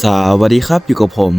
สวัสดีครับอยู่กับผม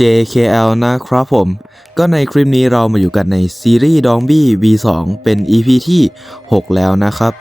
JKL นะครับผม ก็ในคลิปนี้เรามาอยู่กันในซีรีส์ d o m b i V2 เป็น EP ที่ 6 แล้วนะครับ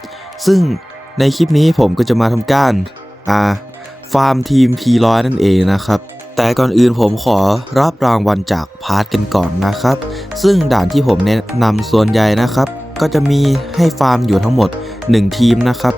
ซึ่งในคลิปนี้ผมก็จะมาทำการอ่าฟาร์มทีม P100 นั่นเองนะครับ แต่ก่อนอื่นผมขอรับรางวัลจากพาร์ทกันก่อนนะครับ ซึ่งด่านที่ผมแนะนำส่วนใหญ่นะครับ ก็จะมีให้ฟาร์มอยู่ทั้งหมด 1 ทีมนะครับ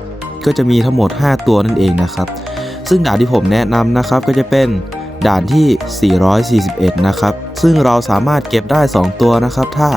ก็จะมีทั้งหมด 5 ตัวนั่นเองนะครับ ซึ่งด่านที่ผมแนะนำนะครับก็จะเป็นด่านที่ 441 นะครับ ซึ่งเราสามารถเก็บได้ 2 ตัวนะครับ ถ้า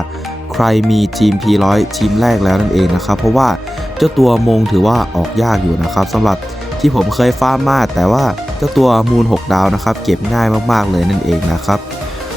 ใครมีทีม P100 ทีมแรกแล้วนั่นเองนะครับ เพราะว่าเจ้าตัวมงถือว่าออกยากอยู่นะครับสำหรับที่ผมเคยฟาร์มมาแต่ว่าเจ้าตัวมูล 6 ดาวนะครับ เก็บง่ายมากๆเลยนั่นเองนะครับ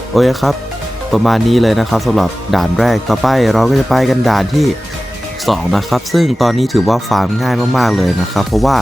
โอเคครับ ประมาณนี้เลยนะครับสำหรับด่านแรกต่อไปเราก็จะไปกันด่านที่ 2 นะครับ ซึ่งตอนนี้ถือว่าฟาร์มง่ายมากๆเลยนะครับ เพราะว่า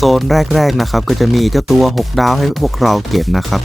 โซนแรก ๆนะครับ ก็จะมีเจ้าตัว 6 ดาวให้พวกเราเก็บนะครับ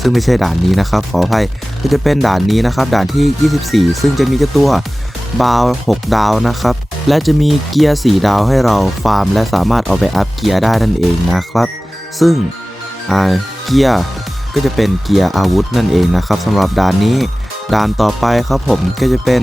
ซึ่งไม่ใช่ด่านนี้นะครับ ขออภัยก็จะเป็นด่านนี้นะครับ ด่านที่ 24 ซึ่งจะมีเจ้าตัวบาว 6 ดาวนะครับ และจะมีเกียร์ 4 ดาวให้เราฟาร์ม และสามารถเอาไปอัพเกียร์ได้นั่นเองนะครับ ซึ่งเกียร์ก็จะเป็นเกียร์อาวุธนั่นเองนะครับสำหรับด่านนี้ ด่านต่อไปครับผมก็จะเป็น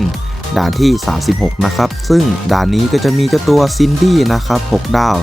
ด่านที่ 36 นะครับ ซึ่งด่านนี้ก็จะมีเจ้าตัวซินดี้นะครับ 6 ดาว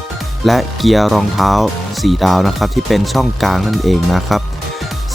และเกียร์รองเท้า 4 ดาวนะครับ ที่เป็นช่องกลางนั่นเองนะครับ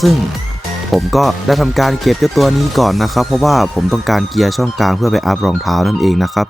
ซึ่งผมก็ได้ทำการเก็บเจ้าตัวนี้ก่อนนะครับ เพราะว่าผมต้องการเกียร์ช่องกลางเพื่อไปอัพรองเท้านั่นเองนะครับ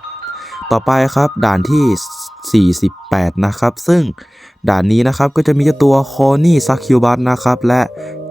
ต่อไปครับด่านที่ 48 นะครับ ซึ่งด่านนี้นะครับก็จะมีเจ้าตัวโคนี่ซักคิวบัสนะครับ และ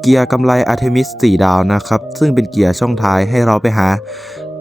เกียร์กำไรอาร์เทมิส4ดาวนะครับ ซึ่งเป็นเกียร์ช่องท้ายให้เราไปหา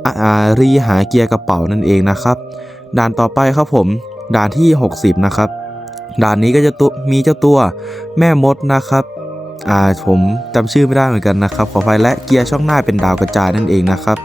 อาอ่ารีหาเกียร์กระเป๋านั่นเองนะครับ ด่านต่อไปครับผม ด่านที่ 60 นะครับ ด่านนี้ก็จะตัวมีเจ้าตัวแม่มดนะครับอ่าผมจำชื่อไม่ได้เหมือนกันนะครับ ขออภัยและเกียร์ช่องหน้าเป็นดาวกระจายนั่นเองนะครับ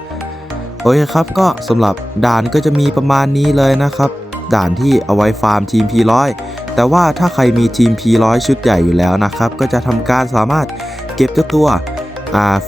โอเคครับก็สำหรับด่านก็จะมีประมาณนี้เลยนะครับ ด่านที่เอาไว้ฟาร์มทีม P100 แต่ว่าถ้าใครมีทีม P100 ชุดใหญ่อยู่แล้วนะครับ ก็จะทำการสามารถเก็บเจ้าตัว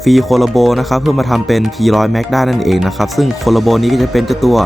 ฟรีโคโลโบนะครับเพื่อมาทำเป็น P100 Max ได้นั่นเองนะครับ ซึ่งโคโลโบนี้ก็จะเป็นเจ้าตัว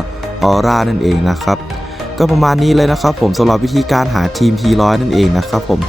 ออร่านั่นเองนะครับ ก็ประมาณนี้เลยนะครับ ผมสำหรับวิธีการหาทีม P100 นั่นเองนะครับผม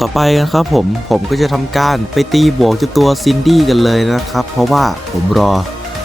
ต่อไปกันครับผมผมก็จะทำการไปตีบวกเจ้าตัวซินดี้กันเลยนะครับ เพราะว่าผมรอ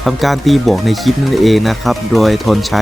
ทำการตีบวกในคลิปนั่นเองนะครับ โดยทนใช้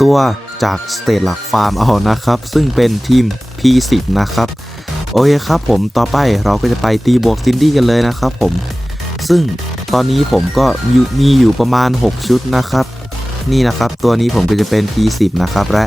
ตัวจากสเตทหลักฟาร์มเอานะครับ ซึ่งเป็นทีม P10 นะครับโอเคครับผมต่อไปเราก็จะไปตีบวกซินดี้กันเลยนะครับผมซึ่งตอนนี้ผมก็มีอยู่ประมาณ 6 ชุดนะครับ นี่นะครับ ตัวนี้ผมก็จะเป็น P10 นะครับ และ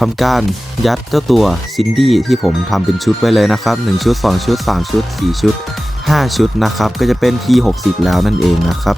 ทำการยัดเจ้าตัวซินดี้ที่ผมทำเป็นชุดไว้เลยนะครับ 1 ชุด 2 ชุด 3 ชุด 4 ชุด 5 ชุดนะครับ ก็จะเป็น P60 แล้วนั่นเองนะครับ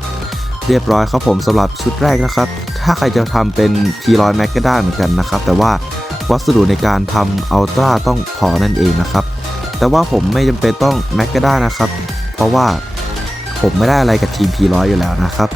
เรียบร้อยครับผมสำหรับชุดแรกนะครับ ถ้าใครจะทำเป็น P100 Max ก็ได้เหมือนกันนะครับ แต่ว่าวัสดุในการทำอัลตร้าต้องพอนั่นเองนะครับ แต่ว่าผมไม่จำเป็นต้อง Max ก็ได้นะครับ เพราะว่าผมไม่ได้อะไรกับทีม P100 อยู่แล้วนะครับ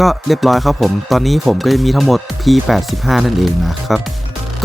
ก็เรียบร้อยครับผม ตอนนี้ผมก็จะมีทั้งหมด P85 นั่นเองนะครับ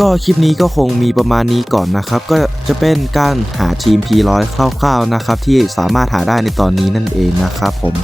ก็คลิปนี้ก็คงมีประมาณนี้ก่อนนะครับ ก็จะเป็นการหาทีม P100 คร่าวๆนะครับ ที่สามารถหาได้ในตอนนี้นั่นเองนะครับผม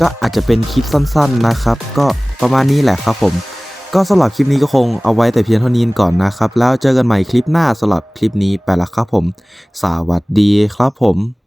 ก็อาจจะเป็นคลิปสั้นๆนะครับ ก็ประมาณนี้แหละครับผม ก็สำหรับคลิปนี้ก็คงเอาไว้แต่เพียงเท่านี้ก่อนนะครับ แล้วเจอกันใหม่คลิปหน้าสำหรับคลิปนี้ไปละครับผม สวัสดีครับผม